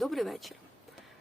Добрий вечір.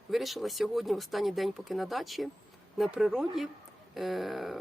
Вирішила сьогодні, останній день, поки на дачі, на природі е,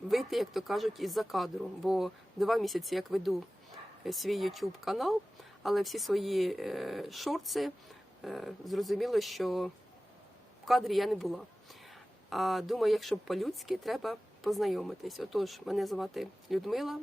вийти, як то кажуть, із-за кадру. Бо два місяці як веду е, свій YouTube канал, але всі свої е, шорти е, зрозуміло, що в кадрі я не була. А думаю, якщо по-людськи, треба познайомитись. Отож, мене звати Людмила.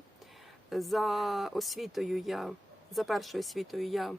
За освітою я, за першою освітою я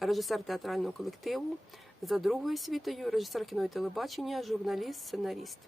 режисер театрального колективу, за другою освітою режисер кіно і телебачення, журналіст, сценаріст.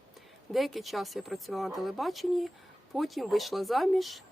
Деякий час я працювала на телебаченні, потім вийшла заміж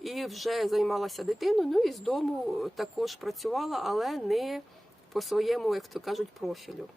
і вже займалася дитиною. Ну і з дому також працювала, але не по своєму, як то кажуть, профілю.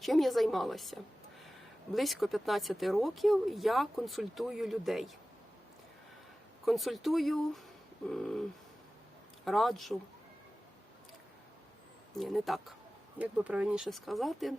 Чим я займалася? Близько 15 років я консультую людей. Консультую, раджу. Ні, не так. Як би правильніше сказати,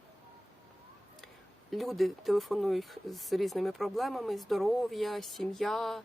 люди телефонують з різними проблемами: здоров'я, сім'я, е,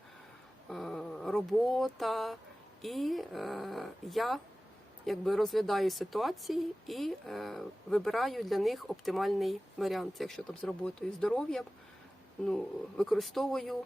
робота. І е, я якби розглядаю ситуації і е, вибираю для них оптимальний варіант, якщо там з роботою здоров'ям, ну, використовую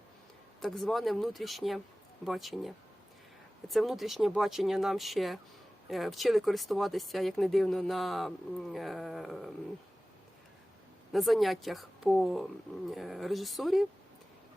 так зване внутрішнє бачення. Це внутрішнє бачення нам ще вчили користуватися, як не дивно, на, е, на заняттях по е, режисурі.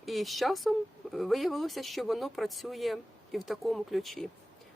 І з часом виявилося, що воно працює і в такому ключі.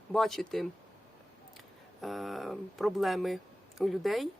Бачити е, проблеми у людей,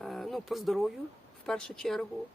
е, ну, по здоров'ю в першу чергу.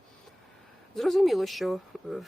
Зрозуміло, що е,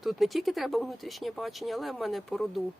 тут не тільки треба внутрішнє бачення, але в мене по роду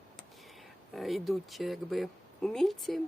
е, йдуть якби умільці.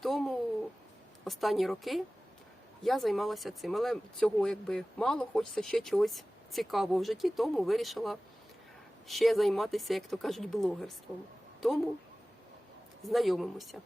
Тому останні роки я займалася цим. Але цього якби мало, хочеться ще чогось цікавого в житті, тому вирішила ще займатися, як то кажуть, блогерством. Тому знайомимося.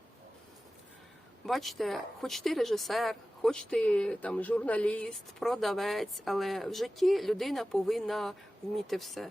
Бачите, хоч ти режисер, хоч ти там журналіст, продавець, але в житті людина повинна вміти все.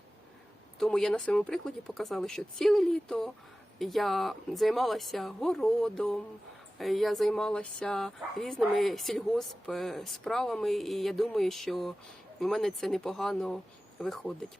Тому я на своєму прикладі показала, що ціле літо я займалася городом, я займалася різними сільгосп е, справами, і я думаю, що в мене це непогано виходить.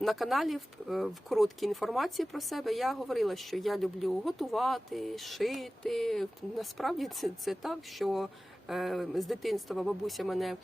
На каналі в, е, короткій інформації про себе я говорила, що я люблю готувати, шити. Насправді це, це так, що е, з дитинства бабуся мене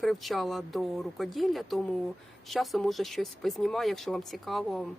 привчала до рукоділля, тому з часом може щось познімаю, якщо вам цікаво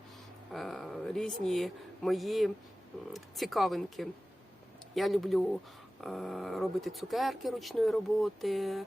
різні мої цікавинки. Я люблю е, робити цукерки ручної роботи, е,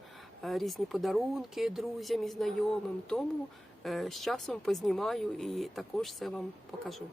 різні подарунки друзям і знайомим. Тому е, з часом познімаю і також це вам покажу.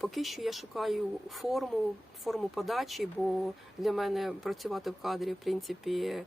Поки що я шукаю форму, форму подачі, бо для мене працювати в кадрі, в принципі,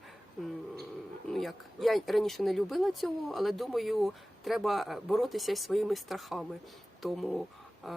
ну як я раніше не любила цього, але думаю, треба е, боротися із своїми страхами. Тому е,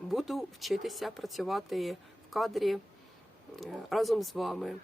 буду вчитися працювати в кадрі е, разом з вами.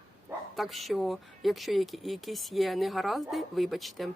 Так що, якщо якісь є негаразди, вибачте.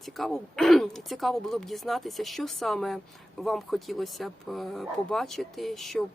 Цікаво, цікаво було б дізнатися, що саме вам хотілося б е, побачити, щоб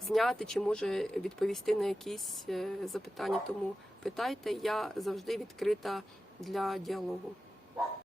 зняти чи може відповісти на якісь запитання. Тому питайте, я завжди відкрита для діалогу.